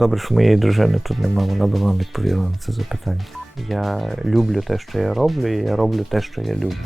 Добре, що моєї дружини тут нема, вона би вам відповіла на це запитання. Я люблю те, що я роблю, і я роблю те, що я люблю.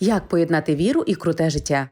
Як поєднати віру і круте життя?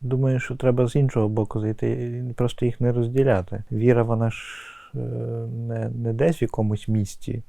Думаю, що треба з іншого боку зайти і просто їх не розділяти. Віра, вона ж е, не, не десь в якомусь місці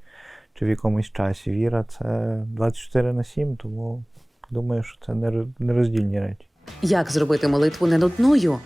чи в якомусь часі. Віра це 24 на 7, тому думаю, що це не роз- нероздільні речі. Як зробити молитву ненудною?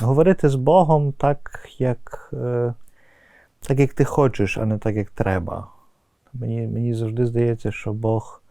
Говорити з Богом так, як, е, так, як ти хочеш, а не так, як треба. Мені, мені завжди здається, що Бог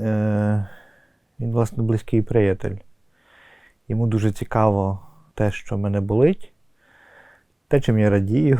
е, він, власне, близький приятель. Йому дуже цікаво те, що мене болить, те, чим я радію.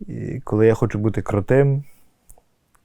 І коли я хочу бути крутим,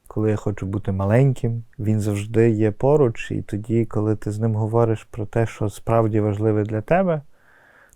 коли я хочу бути маленьким, він завжди є поруч, і тоді, коли ти з ним говориш про те, що справді важливе для тебе,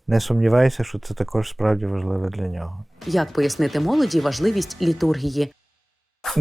не сумнівайся, що це також справді важливе для нього. Як пояснити молоді важливість літургії?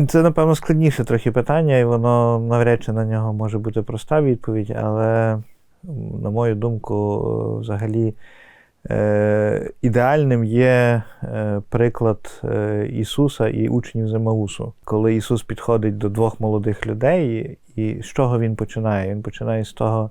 Це, напевно, складніше трохи питання, і воно навряд чи на нього може бути проста відповідь, але, на мою думку, взагалі е, ідеальним є е, приклад е, Ісуса і учнів Земаусу. Коли Ісус підходить до двох молодих людей, і з чого він починає? Він починає з того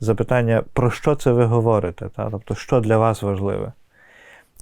запитання, про що це ви говорите? Та? Тобто, що для вас важливе?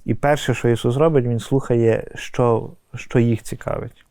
І перше, що Ісус робить, Він слухає, що, що їх цікавить.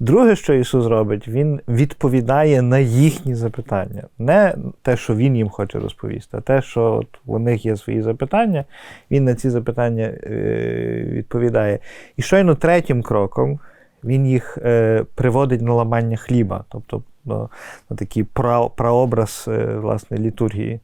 Друге, що Ісус робить, Він відповідає на їхні запитання. Не те, що Він їм хоче розповісти, а те, що от у них є свої запитання, Він на ці запитання е, відповідає. І щойно третім кроком він їх е, приводить на ламання хліба, тобто на, на такий пра, прообраз е, власне, літургії.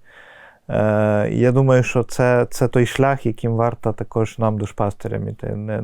Е, я думаю, що це, це той шлях, яким варто також нам, душпастерям, іти. Не,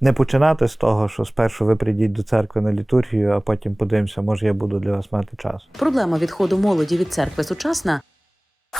не починати з того, що спершу ви прийдіть до церкви на літургію, а потім подивимося, може я буду для вас мати час. Проблема відходу молоді від церкви сучасна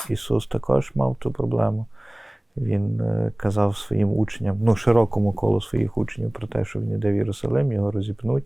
Ісус також мав ту проблему. Він е, казав своїм учням, ну, широкому колу своїх учнів про те, що він йде в Єрусалим, його розіпнуть,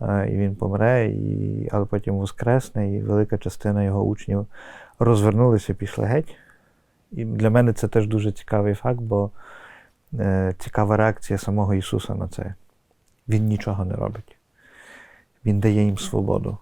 і він помре, і, але потім воскресне, і велика частина його учнів розвернулися і пішли геть. І для мене це теж дуже цікавий факт, бо е, цікава реакція самого Ісуса на це. Він нічого не робить. Він дає їм свободу.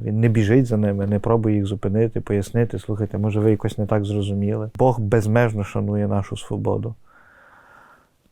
Він не біжить за ними, не пробує їх зупинити, пояснити, слухайте, може, ви якось не так зрозуміли. Бог безмежно шанує нашу свободу.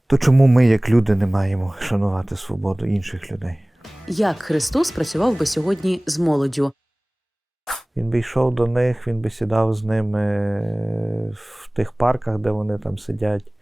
То чому ми, як люди, не маємо шанувати свободу інших людей? Як Христос працював би сьогодні з молоддю? Він би йшов до них, він би сідав з ними в тих парках, де вони там сидять,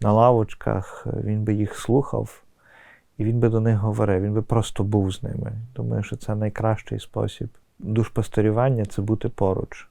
на лавочках, він би їх слухав, і він би до них говорив, він би просто був з ними. Думаю, що це найкращий спосіб душпастерювання це бути поруч.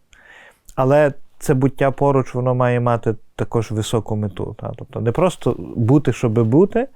Але це буття поруч, воно має мати також високу мету. Та? Тобто не просто бути, щоби бути,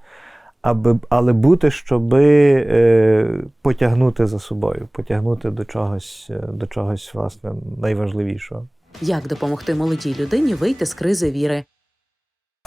аби, але бути, щоби е, потягнути за собою, потягнути до чогось, е, до чогось власне, найважливішого. Як допомогти молодій людині вийти з кризи віри?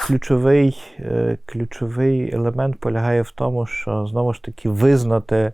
Ключовий, е, ключовий елемент полягає в тому, що знову ж таки визнати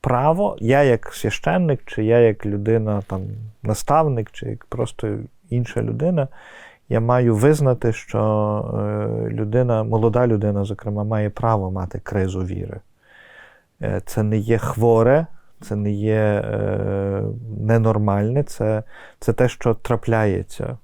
право, я як священник, чи я як людина, там, наставник, чи як просто інша людина, я маю визнати, що е, людина, молода людина, зокрема, має право мати кризу віри. Е, Це не є хворе, це не є е, ненормальне, це, це те, що трапляється.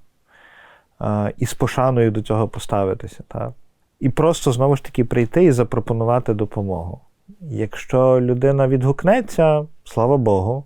І з пошаною до цього поставитися. Так? І просто знову ж таки прийти і запропонувати допомогу. Якщо людина відгукнеться, слава Богу.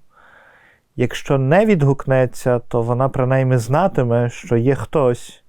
Якщо не відгукнеться, то вона принаймні знатиме, що є хтось,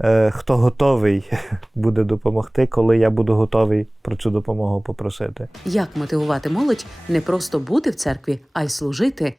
е, хто готовий буде допомогти, коли я буду готовий про цю допомогу попросити. Як мотивувати молодь не просто бути в церкві, а й служити?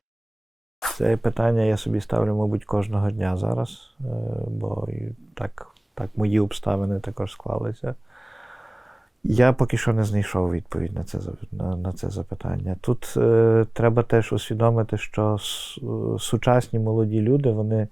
Це питання я собі ставлю, мабуть, кожного дня зараз, е, бо так, так мої обставини також склалися. Я поки що не знайшов відповідь на це, на, це запитання. Тут е, треба теж усвідомити, що е, сучасні молоді люди вони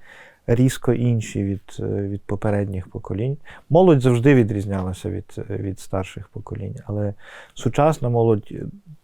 різко інші від, е, від попередніх поколінь. Молодь завжди відрізнялася від, е, від старших поколінь, але сучасна молодь,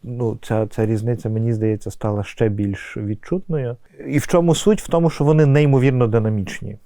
ну, ця, ця різниця, мені здається, стала ще більш відчутною. І в чому суть? В тому, що вони неймовірно динамічні.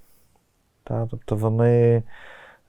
Та? Тобто вони,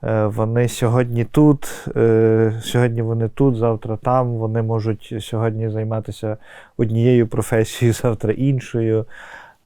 вони сьогодні тут, е, сьогодні вони тут, завтра там. Вони можуть сьогодні займатися однією професією, завтра іншою.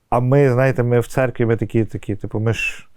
А ми, знаєте, ми в церкві, ми такі, такі, типу, ми ж.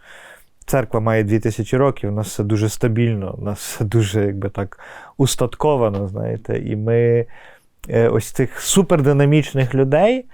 Церква має 2000 років, у нас все дуже стабільно, у нас все дуже якби так устатковано, знаєте. І ми е, ось цих супердинамічних людей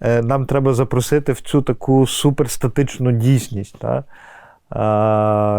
е, нам треба запросити в цю таку суперстатичну дійсність. Та?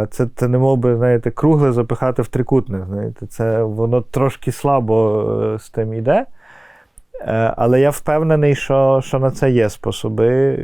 Це, це не мов би, знаєте, кругле запихати в трикутник. Знаєте, це воно трошки слабо е, з тим іде. Е, Але я впевнений, що, що на це є способи.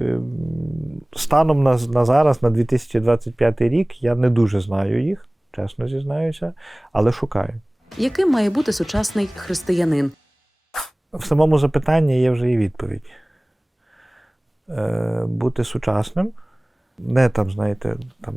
Станом на, на зараз, на 2025 рік, я не дуже знаю їх, чесно зізнаюся, але шукаю. Яким має бути сучасний християнин? В самому запитанні є вже і відповідь. Е, бути сучасним. Не там, знаєте, там,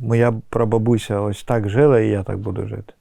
моя прабабуся ось так жила, і я так буду жити.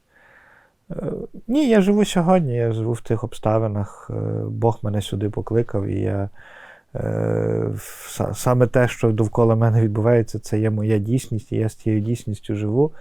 Е, ні, я живу сьогодні, я живу в тих обставинах. Е, Бог мене сюди покликав, і я е, саме те, що довкола мене відбувається, це є моя дійсність, і я з цією дійсністю живу.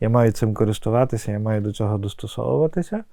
Я маю цим користуватися, я маю до цього достосовуватися.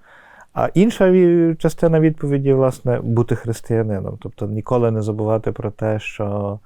А інша частина відповіді, власне, бути християнином. Тобто ніколи не забувати про те, що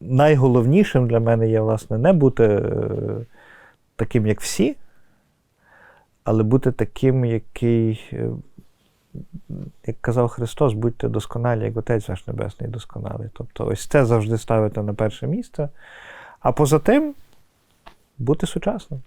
найголовнішим для мене є, власне, не бути е, таким, як всі, але бути таким, який, е, як казав Христос, будьте досконалі, як Отець ваш Небесний досконалий. Тобто, ось це завжди ставити на перше місце. А поза тим, бути сучасним.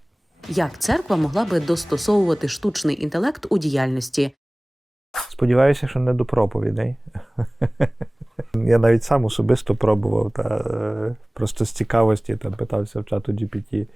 Як церква могла би достосовувати штучний інтелект у діяльності? Сподіваюся, що не до проповідей. Я навіть сам особисто пробував та е, просто з цікавості там питався в чату GPT,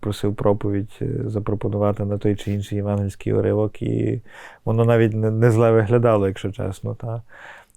просив проповідь е, запропонувати на той чи інший євангельський уривок, і воно навіть не, зле виглядало, якщо чесно. Та.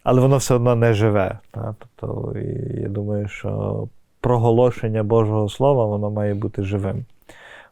Але воно все одно не живе. Та. Тобто, я думаю, що проголошення Божого Слова воно має бути живим.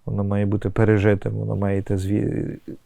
Воно має бути пережитим, воно має йти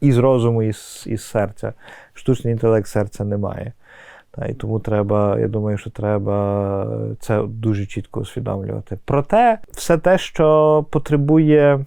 з розуму, і з, і з серця. Штучний інтелект серця не має. Та, і тому треба, я думаю, що треба це дуже чітко усвідомлювати. Проте, все те, що потребує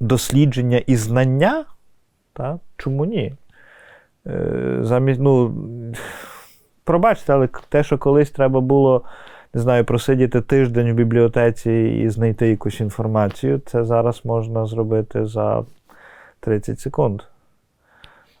дослідження і знання, та, чому ні? Е, замість, ну, пробачте, але те, що колись треба було не знаю, просидіти тиждень в бібліотеці і знайти якусь інформацію, це зараз можна зробити за 30 секунд.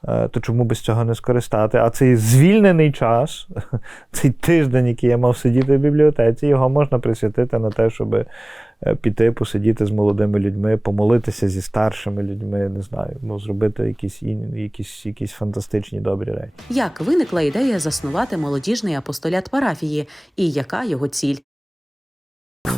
Е, То чому би з цього не скористати? А цей звільнений час, цей тиждень, який я мав сидіти в бібліотеці, його можна присвятити на те, щоб е, піти, посидіти з молодими людьми, помолитися зі старшими людьми, не знаю, ну, зробити якісь, ін- якісь, якісь фантастичні добрі речі. Як виникла ідея заснувати молодіжний апостолят парафії і яка його ціль?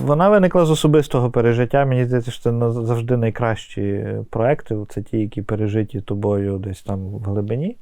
Вона виникла з особистого пережиття. Мені здається, що це завжди найкращі проекти. Це ті, які пережиті тобою десь там в глибині.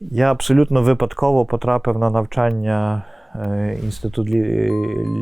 Я абсолютно випадково потрапив на навчання е, Інститут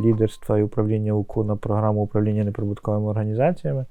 лідерства і управління УКУ на програму управління неприбутковими організаціями.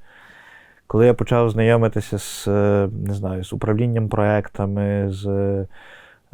Коли я почав знайомитися з, е, не знаю, з управлінням проектами, з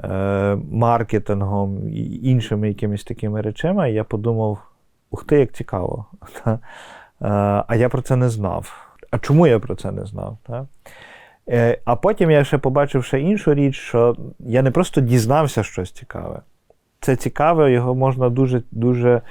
е, маркетингом і іншими якимись такими речами, я подумав: ух ти, як цікаво. Е, А я про це не знав. А чому я про це не знав? Е, А потім я ще побачив ще іншу річ, що я не просто дізнався щось цікаве. Це цікаве, його можна дуже, дуже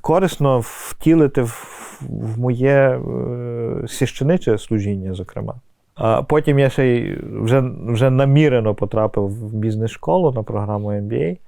корисно втілити в, в моє е, священиче служіння, зокрема. А потім я ще й вже, вже намірено потрапив в бізнес-школу на програму MBA.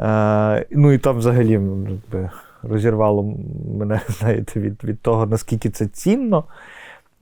Е, ну і там взагалі розірвало мене знаєте, від, від того, наскільки це цінно.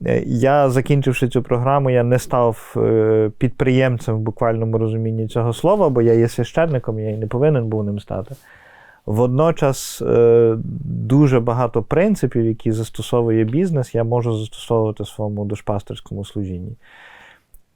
Е, Я, закінчивши цю програму, я не став е, підприємцем в буквальному розумінні цього слова, бо я є священником, я і не повинен був ним стати. Водночас е, дуже багато принципів, які застосовує бізнес, я можу застосовувати в своєму душпастерському служінні.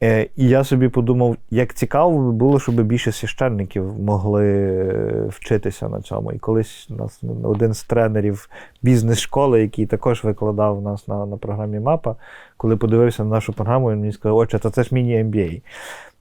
Е, І я собі подумав, як цікаво би було, щоб більше священників могли е, вчитися на цьому. І колись у нас один з тренерів бізнес-школи, який також викладав нас на, на програмі МАПа, коли подивився на нашу програму, він мені сказав, отче, та це ж міні-MBA.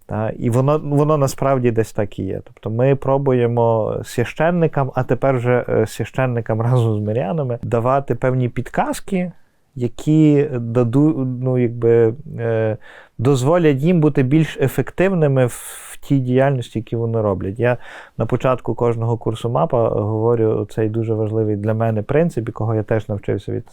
Та, і воно, воно насправді десь так і є. Тобто ми пробуємо священникам, а тепер вже е, священникам разом з мирянами давати певні підказки, які даду, ну, якби, е, дозволять їм бути більш ефективними в, тій діяльності, які вони роблять. Я на початку кожного курсу мапа говорю цей дуже важливий для мене принцип, якого я теж навчився від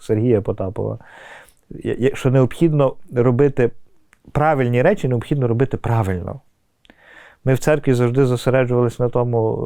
Сергія Потапова. Що необхідно робити правильні речі, необхідно робити правильно. Ми в церкві завжди зосереджувалися на тому,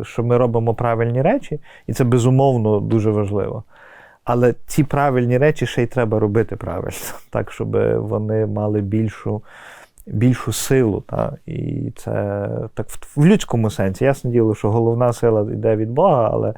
е, що ми робимо правильні речі, і це безумовно дуже важливо. Але ці правильні речі ще й треба робити правильно, так, щоб вони мали більшу, більшу силу. Та? І це так в, людському сенсі. Ясне діло, що головна сила йде від Бога, але,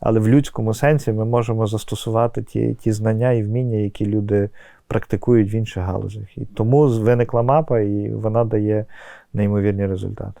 але в людському сенсі ми можемо застосувати ті, ті знання і вміння, які люди практикують в інших галузях. І тому виникла мапа, і вона дає неймовірні результати.